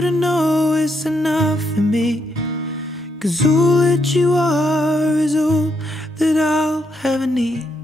to know it's enough for me. Cause all that you are is all that I'll ever need.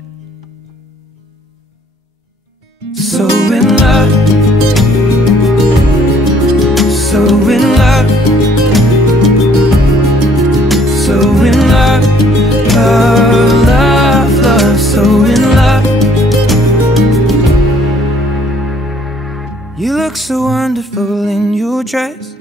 Look so wonderful in your dress.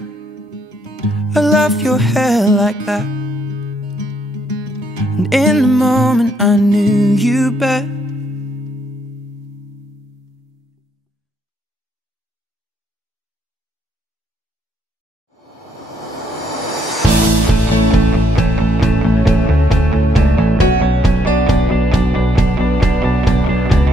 I love your hair like that. And in the moment I knew you best.